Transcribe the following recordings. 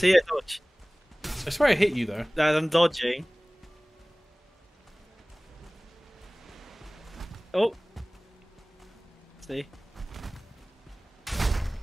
See it, dodge. I swear I hit you though. That I'm dodging. Oh. See.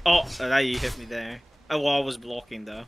Oh, so now you hit me there. Oh, well, I was blocking though.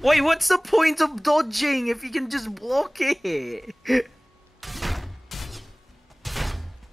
Wait, what's the point of dodging if you can just block it?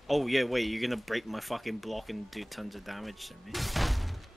oh yeah, wait, you're gonna break my fucking block and do tons of damage to me.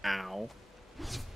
Ow.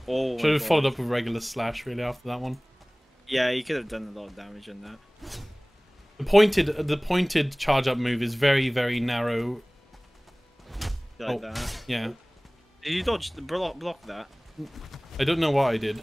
Oh. Should have followed up with regular slash really after that one. Yeah, you could have done a lot of damage on that. The pointed the pointed charge up move is very very narrow. Like Oh. that. Yeah. Did you dodge the block block that? I don't know what I did.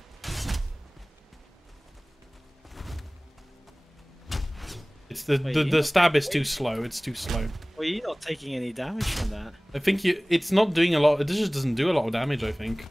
It's the Wait, the, the stab is too slow. It's too slow. Well, you're not taking any damage from that. I think you it's not doing a lot. It just doesn't do a lot of damage. I think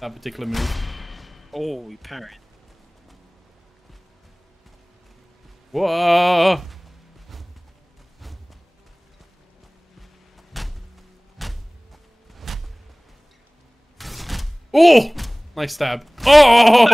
that particular move. Oh, we parent. Whoa! Oh! Nice stab. Oh!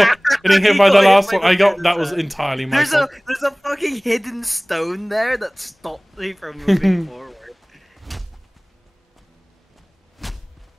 Getting hit by the last one. I got that was entirely my There's fault. a there's a fucking hidden stone there that stopped me from moving forward.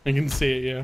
I can see it, yeah.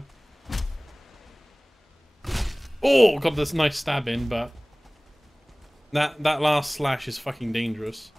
Oh, got this nice stab in, but that that last slash is fucking dangerous.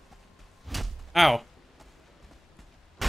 Ow. I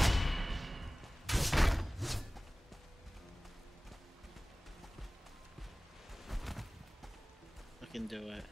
can do it.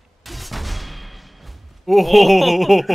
Oh.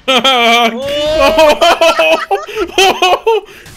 oh, oh.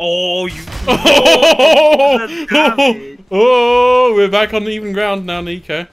you. oh, damage. oh, we're back on even ground now, Nico.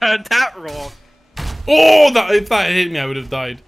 Uh, that rock. Oh, that if that hit me, I would have died.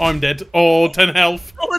I'm dead. Oh, 10 health. Oh,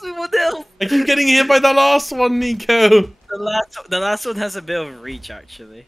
this is what else? I keep getting hit by the last one, Nico. The last the last one has a bit of reach actually.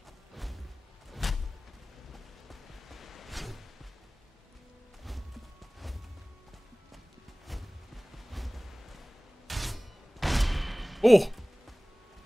Oh,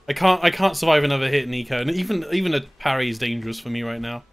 I can't. I can't survive another hit, Nico. And even even a parry is dangerous for me right now.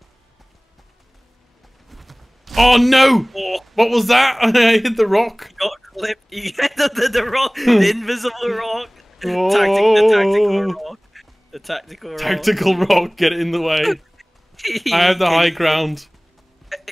Oh no! Oh, What was that? I hit the rock. got clipped. You get the, the, the rock, the hmm. invisible rock, Oh. Tactic, the tactical rock, the tactical rock. Tactical rock, get it in the way. I have the high ground.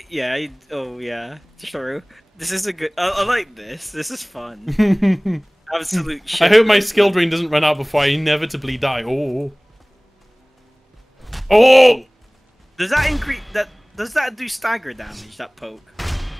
Yeah. I- Oh yeah. True. This is a good. I, I like this. This is fun. Absolute shit. I hope my skill drain doesn't run out before I inevitably die. Oh. Oh! Does that increase that? Does that do stagger damage? That poke.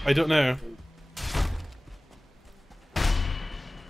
I don't know.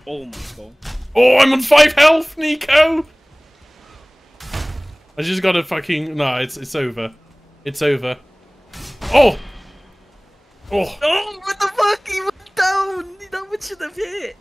Oh my god. Oh, I'm on five health, Nico! I just gotta fucking... No, it's, it's over. It's over. Oh! Oh! Oh, what the fuck? He went down. That one should have hit.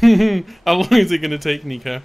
How long is it gonna take, Nico?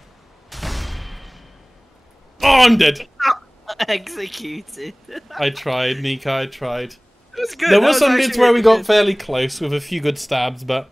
Oh, I'm dead. Executed. I tried, Nico, I tried. was good. There were some actually bits where we really got fairly close with a few good stabs, but...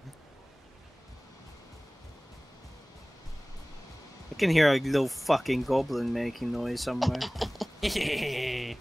can hear a little fucking goblin making noise somewhere. Here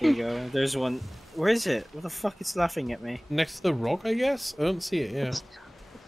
you go. There's one. Where is it? What the fuck is laughing at me? Next to the rock, I guess? I don't see it, yeah.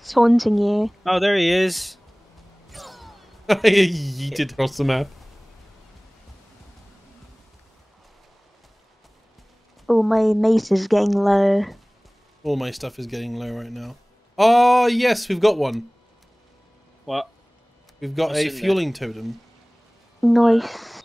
It's haunting you. Oh, there he is. he Yeeted across the map. Oh, my mace is getting low. All my stuff is getting low right now. Oh, yes, we've got one. What? We've got What's a in there? Fuling totem. Nice.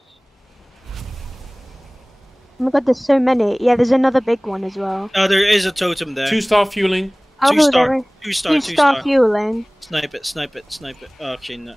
Oh my god, there's so many. Yeah, there's another big one as well. Oh, there is a totem there. Two star Fuling. Oh, Two star. there is- Two star. Two Two star star. Fuling. Snipe it. Snipe it. Snipe it. Oh, actually, no.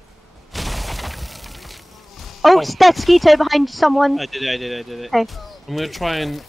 Oh, that Skeeto behind someone. I did it. I did it. I did it. Hey. I'm gonna try and.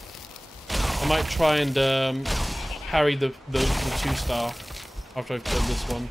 I might try and um, parry the, the, the two star after I've killed this one.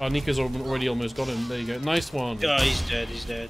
Oh, Nico's already almost got him. There you go. Nice one. Oh, he's dead. He's dead.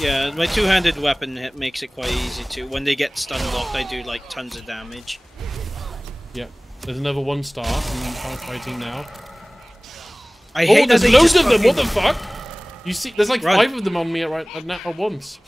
Yeah, my two-handed weapon hit makes it quite easy too. When they get stun locked, I do like tons of damage. Yeah. There's another one star. I'm fighting now. I oh, hate there's that loads of them. What the fuck? You see, there's like Run. five of them on me at right at, at once.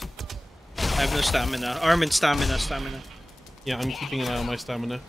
I have no stamina. Arm and stamina, stamina. Yeah, I'm keeping an eye on my stamina.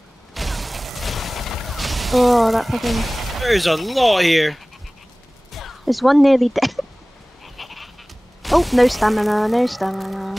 Oh, that fucking. There's a lot here. There's one nearly dead. Oh, no stamina, no stamina.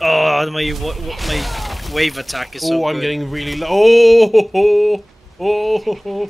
Oh, my what, what, my wave attack is Oh, so I'm good. getting really low. Oh, oh, oh, oh, oh,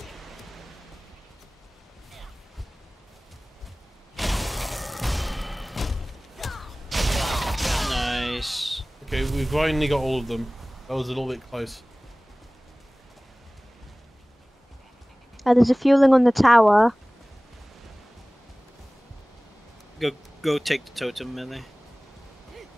Nice. Okay, we've finally got all of them. That was a little bit close. Uh, there's a Fuling on the tower. Go, go take the totem, Millie.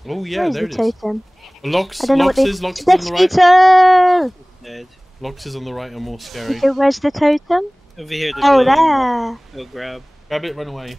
Oh yeah, Where's there the it is. totem? Lox, I don't know what Lox they. is, Lox is on That's the right. Peter! Dead. Lox is on the right are more scary. Okay, where's the totem? Over here. The Oh, glowing there! Go grab. Grab it, run away.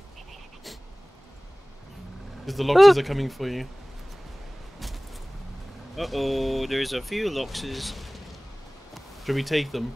Because the Loxes are coming for you. Uh oh, there's a few Loxes. Should we take them?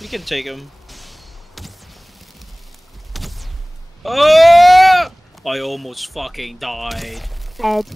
We can take him. Oh! I almost fucking died. Dead.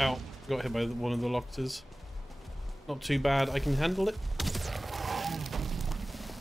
Ow. Got hit by one of the Loxes. Not too bad. I can handle it.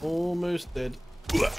Almost dead. Yeah.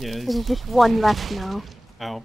There's just one left now. Ow.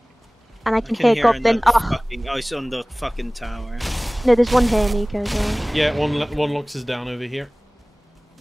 And I I can, can hear hear Goblin. Oh, fucking ice on the fucking tower. no, there's one here, Nico, as well. Yeah, one le- one Lox is down over here.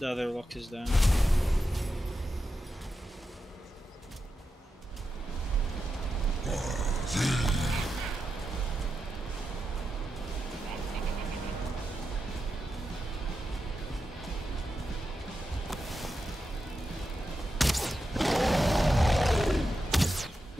The other Lox is down.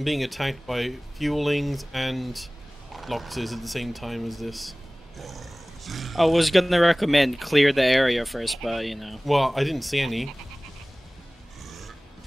Being attacked by Fulings and Loxes at the same time as this. I was gonna recommend clear the area first, but you know. Well, I didn't see any.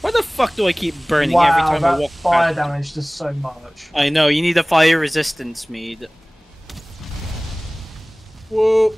Why the fuck do I keep burning wow, every time that I walk fire past? damage does so much. I know, you need a fire resistance mead. Whoa!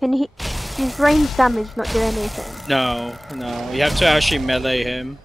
Can he? His range damage not do anything. No, no, you have to actually melee him.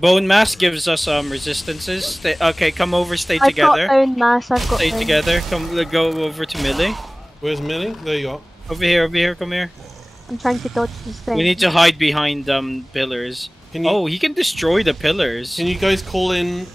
Bone mass gives us um resistances. Stay, okay, come over, stay I've together. got bone mass. I've got. Stay bone- together. Come, go over to melee. Where's Millie? There you go. Over here, over here, come here. I'm trying to dodge this thing. We need to hide behind um pillars. Can you Oh, he can destroy the pillars. can you guys call in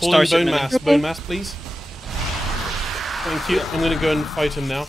call Stars in bone mass? Okay. Bone mass, please. Thank you. I'm gonna go and fight him now.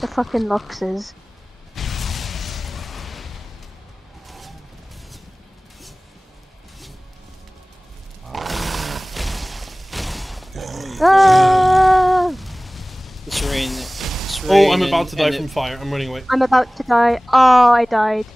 The fucking Loxes. Ah! It's rain. It's Oh, I'm about to die and from it- fire. I'm running away. I'm about to die. Oh, I died.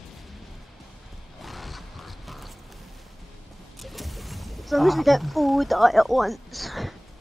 As long as we don't all die at once.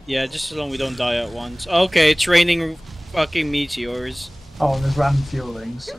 Yeah, just as long as we don't die at once. Okay, it's raining fucking meteors. Oh, there's random Fulings.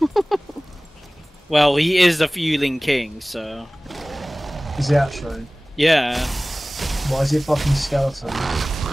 Well, he is the Fuling king, so Is he actually? yeah. Why is he a fucking skeleton?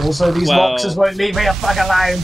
Also, these Well- boxes won't leave me a fuck alone.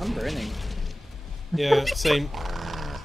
I'm burning. Yeah, same.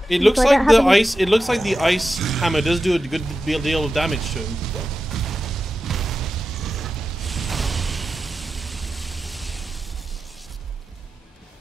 It looks I like the have ice. It looks like the ice hammer does do a good deal deal of damage to him.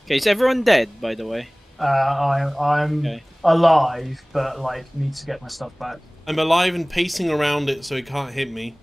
Okay, is everyone dead, by the way? Uh, I, I'm Okay. alive, but like need to get my stuff back. I'm alive and pacing around it, so it can't hit me.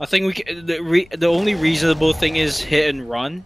I think we ca the re the only reasonable thing is hit and run.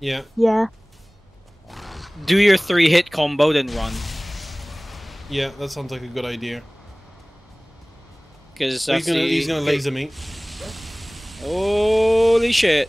Yeah. Yeah. Do your three hit combo, then run. Yeah, that sounds like a good idea. Because he's gonna he's gonna laser me. Holy shit!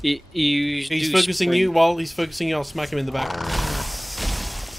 He, he He's focusing sprint. you. While he's focusing you, I'll smack him in the back.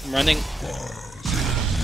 I'm running.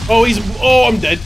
Oh, he's. Oh, I'm dead.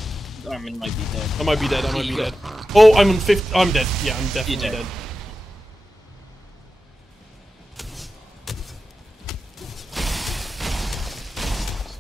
Armin might be dead. I might be dead. I might be dead. Oh, I'm on fifth. I'm dead. Yeah, I'm definitely dead. dead.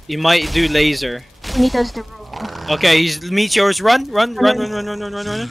He might do laser. When he does the roll. Okay, he's meteors. Run, run, run, run, run, run, run, run, run.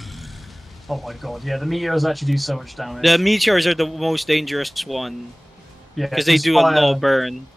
Oh my god, yeah, the meteors actually do so much damage. The meteors are the most dangerous one yeah, because they do a low burn.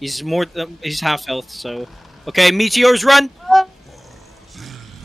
He's more. Um, he's half health, so. Okay, meteors, run.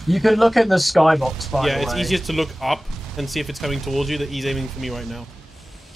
You can look in the skybox, by yeah, the it's way. easiest to look up and see if it's coming towards you. That he's aiming for me right now.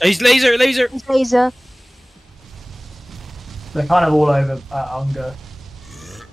He's laser, laser. His laser. They're kind of all over at Unger.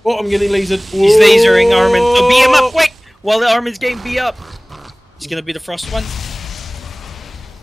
Oh, I'm getting lasered. He's lasering Armin. So beat him up quick while the Armin's getting beat up. He's gonna be the frost one.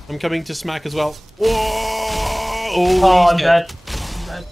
I'm coming to smack as well. Whoa! Oh, Oh, I'm dead. dead. I'm dead.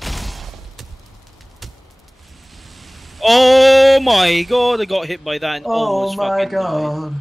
Oh my god! I got hit by that. And Oh almost my fucking died.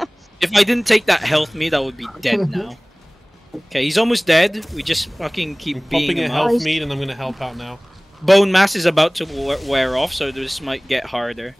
god. If I didn't take that health me, that would be dead now. Okay, he's almost dead. We just fucking keep I'm beating popping a him health up. meat and I'm gonna help out now. Bone mass is about to wear, wear off, so this might get harder.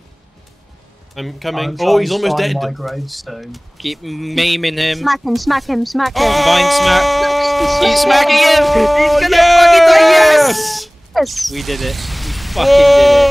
I'm coming. I'm oh, he's almost dead. My gravestone. Keep maiming him. Smack him, smack him, smack him. Combine smack. Oh, He's smacking him. He's Oh, gonna fucking die. Yes! Yes. We did it. We fucking did it.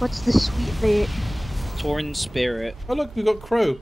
What's the sweet bit? Torn spirit. oh look, we got crow.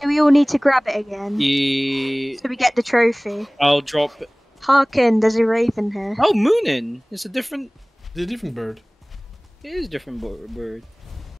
Do we all need to grab it again? He... So we get the trophy. I'll drop. It. Harkin, there's a raven here. Oh, Munin. It's a different. It's a different bird. It is a different bird.